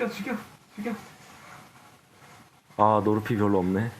죽여 죽여 죽여. 아 노르피 별로 없네.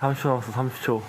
30초 남았어 30초.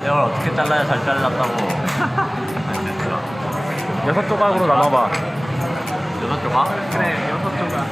이걸 어떻게 잘라야 잘 잘랐다고 여섯 조각으로 나눠봐 여섯 조각? 그래 여섯 조각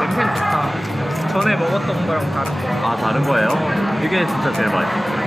냄새 좋다 전에 먹었던 거랑 다른 거 아 다른 거예요? 이게 진짜 제일 맛있어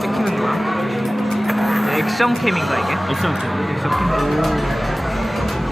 찍히는 거야? 액션 캠인가 이게? 액션 캠 액션 캠 오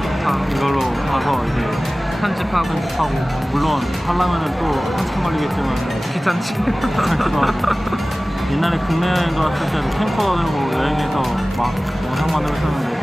좋다 이걸로 가서 이제 편집하고 하고 물론 하려면은 또 한참 걸리겠지만. 귀찮지. 그래도 옛날에 국내 여행 갔을 때도 캠코더 들고 여행해서 막 영상 만들고 있었는데.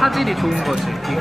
화질이 좋은 거지. 이거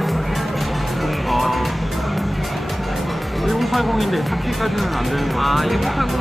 어, 1080인데 4K까지는 안 되는 거 아, 같아 1080은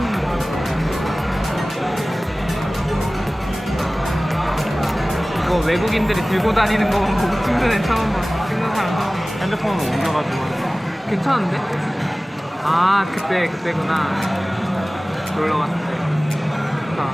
이거 외국인들이 들고 다니는 거 보고 찍는 애 처음 봐. 찍는 사람 처음 봐. 핸드폰으로 옮겨가지고 괜찮은데? 아, 그때, 그때구나. 놀러 갔을 때. 좋다.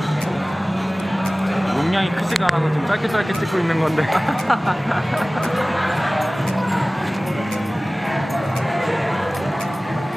용량이 크지가 않아서 좀 짧게 짧게 찍고 있는 건데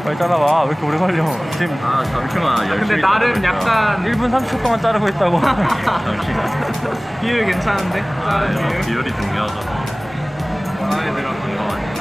빨리 잘라봐 왜 이렇게 오래 걸려 지금 아 잠시만 근데 열심히 나름 자르고 있다. 약간 1분 30초 동안 자르고 있다고 잠시만 비율 괜찮은데? 자른 비율? 비율이 중요하잖아 마음에 들어. 짠.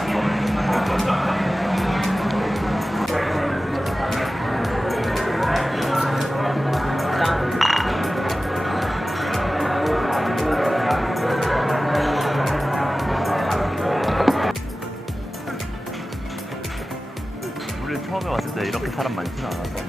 때 이렇게 사람 많지는 않았어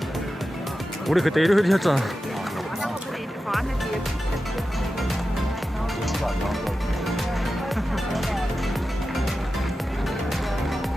우리 그때 일요일이었잖아.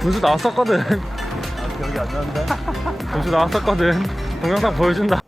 분수 나왔었거든. 아 기억이 안 나는데? 분수 나왔었거든. 동영상 보여준다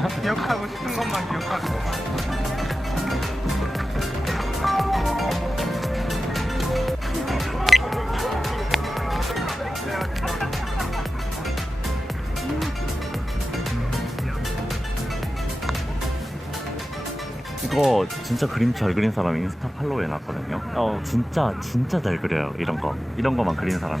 이거 진짜 그림 잘 그린 사람 인스타 팔로우 해놨거든요. 어. 진짜 진짜 잘 그려요 이런 거. 이런 거만 그리는 진짜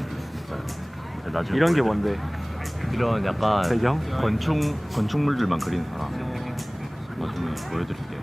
나중에 이런 게 보여드릴게요. 뭔데? 이런 약간 배경? 건축 건축물들만 그리는 사람. 나중에 보여드릴게요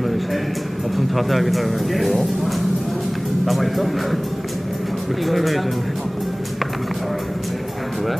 설명해 주네 엄청 자세하게 설명해 주고 남아있어? 맥주 설명해 주는데 왜?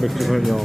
맥주 설명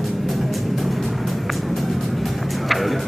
아 여기 있어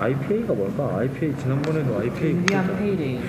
IPA가 뭘까? IPA 지난번에도 IPA 인디안. 페이레일.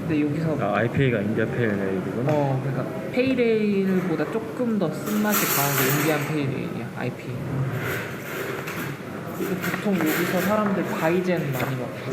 근데 여기서 아 IPA가 인디아 페일레이구나 어 그러니까 페이레일보다 조금 더 쓴맛이 강한 게 인디안 페이레일이야 IPA. 보통 여기서 사람들 바이젠 많이 먹고.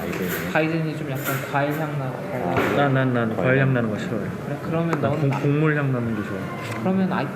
아이들 바이젠이 좀 약간 과일 향 나고. 난난난 과일 향 나는 거 싫어해. 그래 그러면 난 너는 공, 곡물 향 나는 게 좋아. 그러면 I,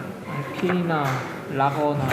IPA나 라거나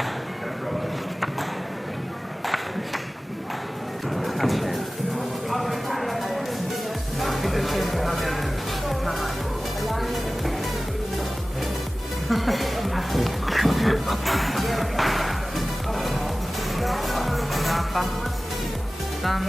아까 짠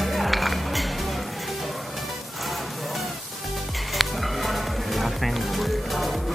학생이구만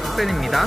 학생입니다.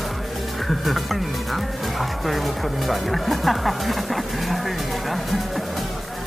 학생입니다. 가식적인 목소리인 거 아니야? 학생입니다.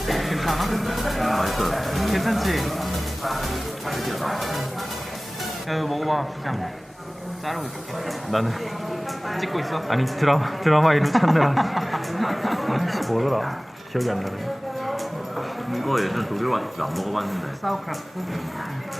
괜찮아? 맛있어요 괜찮지? 야 이거 먹어봐. 그냥 자르고 있을게. 나는 찍고 있어? 아니 드라마 드라마 이름 찾느라. 뭐더라 기억이 안 나네. 이거 예전 독일 왔을 때안 먹어봤는데 사우크라프트.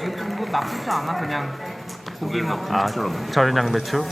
이거 뭐 나쁘지 않아 그냥 고기 먹. 아, 절인 양배추?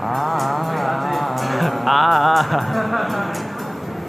아, 아, 아.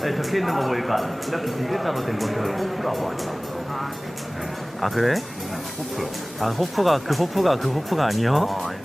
아니, 적혀 있는 거 보니까 이렇게 디귿자로 된 것을 호프라고 하죠. 아, 그래? 호프. 아, 호프가, 그 호프가 그 호프가 아니요? 어, 아니,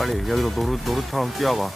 빨리 여기도 노루, 노루처럼 뛰어봐.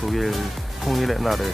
독일 통일의 날을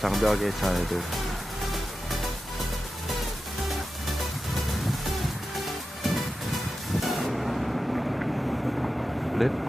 장벽에. 랩? 랩?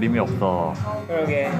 그림이 없어. 그러게.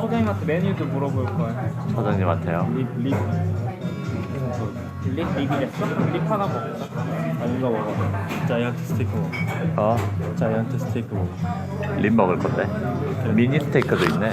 소장님한테 메뉴도 물어볼 걸. 사장님한테요. 립, 립. 립 립이랬어? 립 하나 먹자. 아닌가 먹어. 자이언트 스테이크 먹어. 어? 자이언트 스테이크 먹어. 립 먹을 건데. 미니 스테이크도 있네.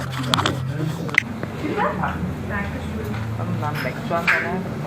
그럼 난 맥주 한잔 해야겠다.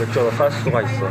맥주가 더쌀 수가 있어.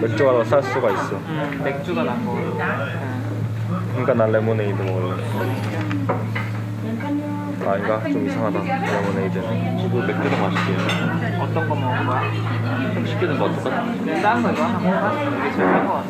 맥주가 더쌀 수가 있어. 음, 맥주가 난 거. 음. 그러니까 난 레모네이드 먹을래. 아닌가? 좀 이상하다. 레모네이드는. 저도 맥주를 마실게요. 어떤 거 먹을 거야? 시키는 거 똑같아. 싼 거 이거 하나 먹을까? 이게 제일 싼거 같아.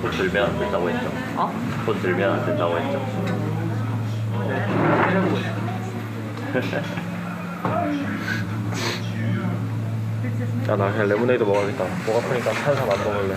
돈 들면 안 된다고 했죠. 어? 돈 들면 안 된다고 했죠. 때려보고 있어. 야, 나 그냥 레모네이드 먹어야겠다. 목 아프니까 탄산 안 먹을래.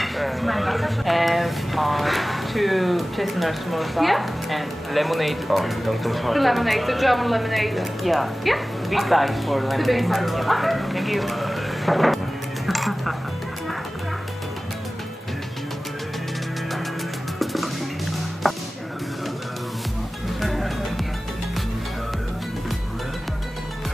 And uh, two chestnut samosa Yeah. and lemonade. 어, The 0.4. lemonade, the German lemonade. Yeah. Yeah? Big size for lemonade. Thank you.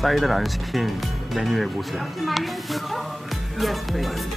사이드를 안 시킨 메뉴의 모습. Yes, please.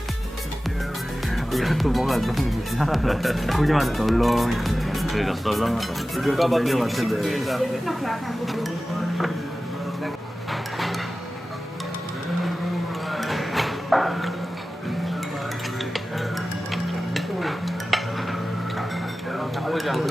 이것도 뭔가 너무 이상하다. 고기만 널렁. 그러니까 썰렁하다. 이거 좀 메뉴 같은데.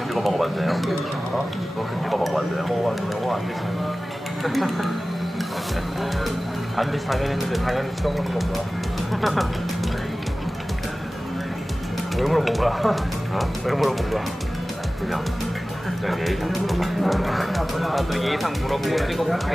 이거 먹어봤어요? 어? 이거 이거 먹어봤어요? 먹어봤는데, 어, 안 돼 안돼 당연했는데 당연히 시간 먹는 건 뭐야? 왜 물어본 거야? 어? 왜 물어본 거야? 그냥 그냥 예의상 물어봤어요. 나도 예상 물어보고 찍어볼게.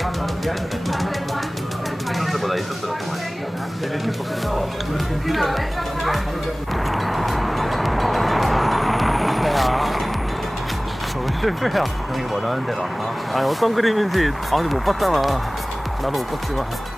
생각보다 있었더라 더 맛있어. 저거 실패야. 형이 원하는 대로 안 나와. 아니 어떤 그림인지 아직 못 봤잖아. 나도 못 봤지만.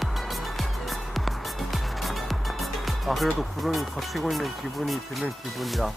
아 그래도 구름이 걷히고 있는 기분이 드는 기분이라.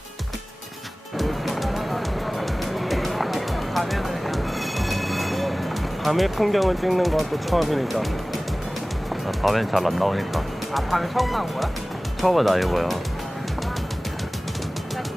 밤의 풍경을 찍는 건 또 처음이니까. 나 밤엔 잘 안 나오니까. 아 밤에 처음 나온 거야? 처음은 아니고요.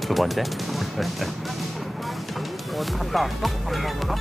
두 번째? 어디 갔다 왔어? 밥 먹으러?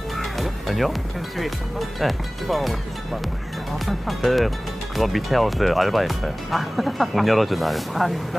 아니요? 지금 집에 있었어? 네. 식빵 먹었지 식빵. 저 그거 밑에 하우스 알바했어요. 문 열어주는 알바. 아 진짜?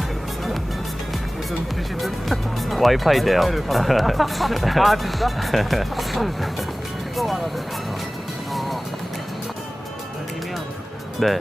무슨 뜻이든? 와이파이 돼요. 아 진짜? 이거 어 아니면 네,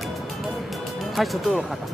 다시 저쪽으로 가자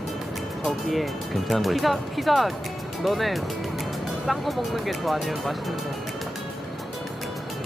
저기에 괜찮은 거 피자 있어요. 피자 너네 싼 거 먹는 게 좋아 아니면 맛있는 거?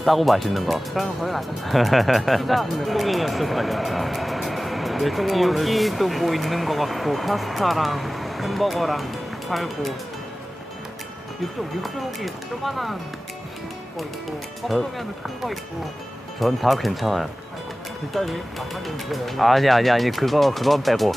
싸고 맛있는 거. 그러면 거기 가자. 피자. 한국인이었을 거 아니야. 내 쪽으로 여기도 뭐 있는 거 같고 파스타랑 햄버거랑 팔고 이쪽 이쪽이 조그만한 거 있고 컵라면 큰 거 있고 전 다 괜찮아요. 비싸지? 아. 아니 아니 아니 그거 그건 빼고.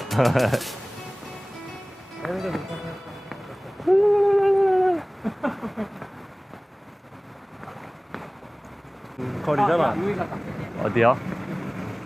거리잖아. 여기 가자. 어디요?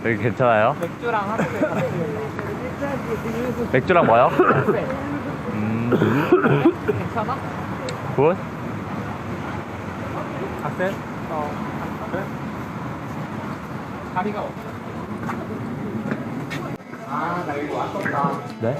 여기 괜찮아요? 맥주랑 같이 맥주랑 뭐요? 음, 괜찮아? 굿? 카페? 어. 자리가 없어. 아, 나 이거 왔었다. 네?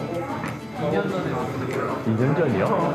2년 전에 왔어. 2년 전이요?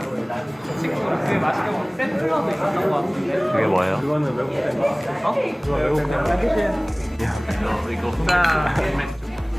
지금 되게 맛있게 먹는 샌플러도 있었던 것 같은데. 그게 뭐예요? 그거는 외국 때. 어? 그거 외국 이거 자,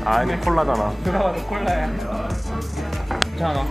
아니, 콜라잖아. 들어가도 콜라야. 괜찮아.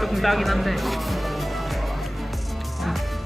조금 짜긴 한데.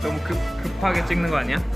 너무 급, 급하게 찍는 거 아니야?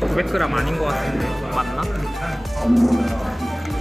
900g 아닌 것 같은데 맞나?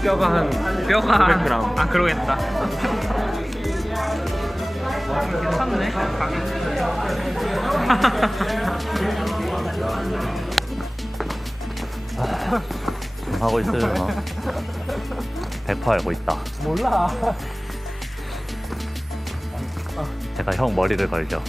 뼈가 한 뼈가 900g. 아 그러겠다. 괜찮네 가격. 하고 있으려나? 100% 알고 있다. 몰라. 제가 형 머리를 걸죠.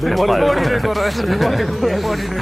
내 머리 머리. 머리를 걸어야지. 내 머리를.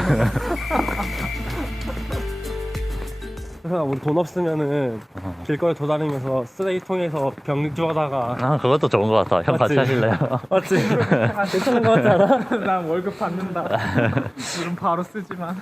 그래서 우리 돈 없으면은 길거리 돌아다니면서 쓰레기통에서 병 주워다가 아 그것도 좋은 것 같아. 형 같이 맞지? 하실래요? 맞지? 괜찮은 거 같지 않아? 난 월급 받는다. 이름 바로 쓰지만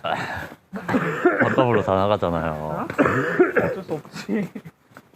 밥값으로 다 나가잖아요. 어쩔 수 없지.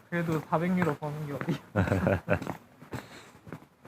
그래도 400유로 버는 게 어디야.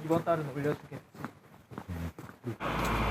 이번 달은 올려주겠지.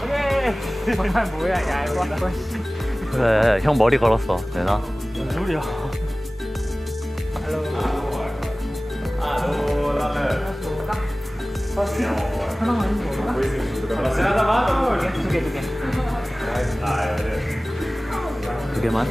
오케이. 정말 뭐야, 야, 이거 한 번. 그래 형 머리 걸었어. 되나? 뭔 소리야. 두 개, 개만?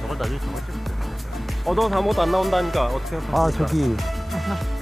저거 나중에 저거 찍을게. 얻어서 아무것도 안 나온다니까 어떻게 할아 저기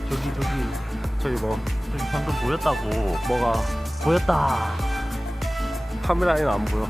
저기 저기 저기 뭐 저기 방금 보였다고 뭐가 보였다 카메라에는 안 보여.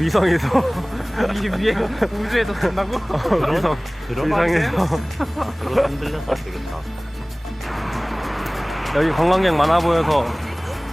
위성에서 이 위에 우주에도 간다고? 위성 위성에서 그거 흔들려서 안 되겠다 여기 관광객 많아 보여서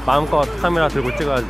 마음껏 카메라 들고 찍어야지.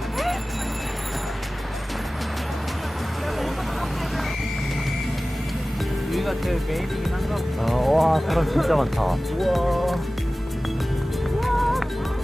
사람 진짜 많다. 우와.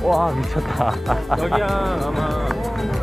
와 미쳤다. 여기랑 아마.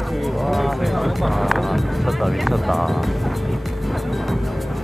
그 와, 아, 미쳤다 미쳤다.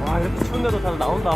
와 이렇게 추운데도 잘 나온다.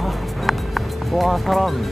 와 사람.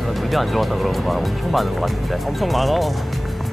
내가 눈이 안 좋아서 그런 거야. 엄청 많은 것 같은데. 엄청 많아.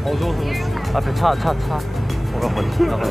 어두워서 그렇지. 앞에 차 차 차. 오란 번 지나가야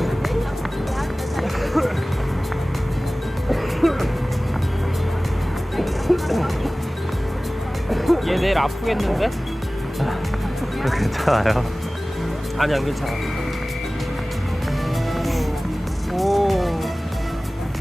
얘 내일 아프겠는데? 괜찮아요? 아니 안 괜찮아. 오.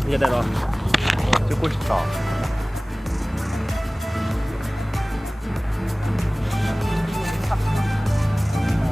이게 내놔. 찍고 싶다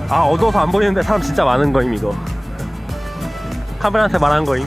아 어두워서 안 보이는데 사람 진짜 많은 거임 이거. 카메라한테 말한 거임.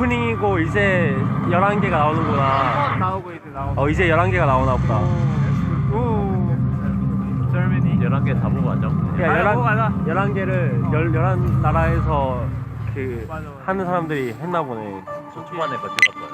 오프닝이고 이제 11개가 나오는구나. 나오고 이제 나오고. 어 이제 11개가 나오나 보다. 오. Germany. 11개 다 보고 가죠 가자, 보고 가자. 11 개를 열, 11 나라에서 그 맞아, 맞아. 하는 사람들이 했나 보네. 거 찍었어요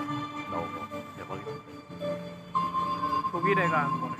나온 거 대박이다 독일에 간 거를.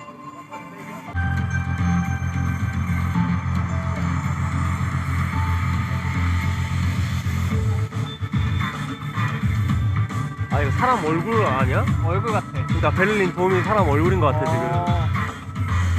사람 얼굴 아니야? 얼굴 같아. 그러니까 베를린 돔이 사람 얼굴인 것 같아 지금. 어,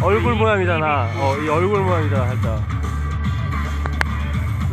얼굴 모양이잖아. 어, 이 얼굴 모양이잖아, 살짝.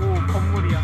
오 건물이야.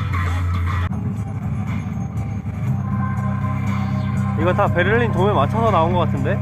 이거 다 베를린 돔에 맞춰서 나온 것 같은데?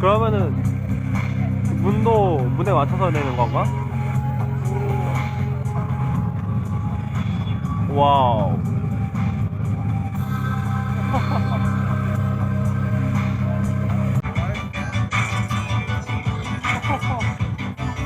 그러면은 문도 문에 맞춰서 내는 건가? 와우.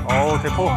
어우 대포.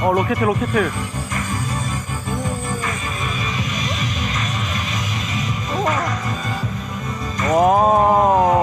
어 로켓 로켓. 와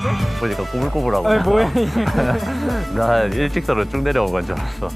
장난 아닌데? 보니까 꼬불꼬불하고 아니 뭐야 이게. 나 일직선으로 쭉 내려온 건 줄 알았어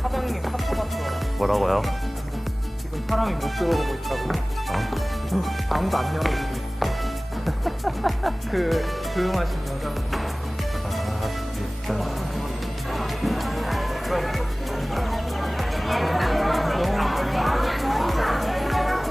사장님 카톡 왔어. 뭐라고요? 지금 사람이 못 들어오고 있다고. 아무도 안 열어주고. 있어. 그 조용하신 여자. 아 진짜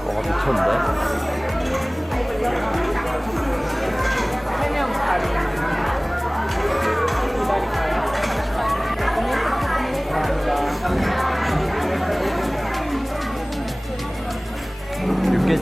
와 미쳤는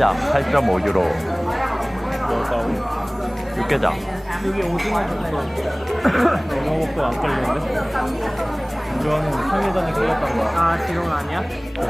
육개장 8.5유로 육개장 여기 오징어 줬어. 영어 먹고 안 걸리는데? 이거는 3일 전에 걸렸던 거야. 아 지금은 아니야?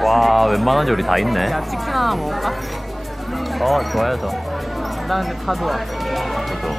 와 웬만한 요리 다 있네 야 치킨 하나 먹을까? 어 좋아야죠 나 근데 다 좋아. 저도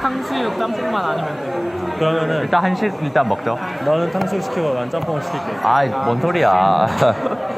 탕수육 짬뽕만 아니면 돼. 그러면은 일단 한식 일단 먹죠 너는 탕수육 시키고 난 짬뽕을 시킬게. 아뭔 소리야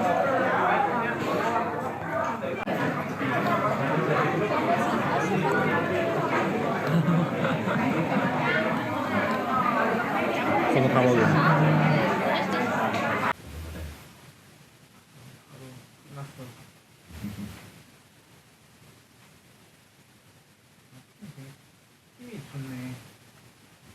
저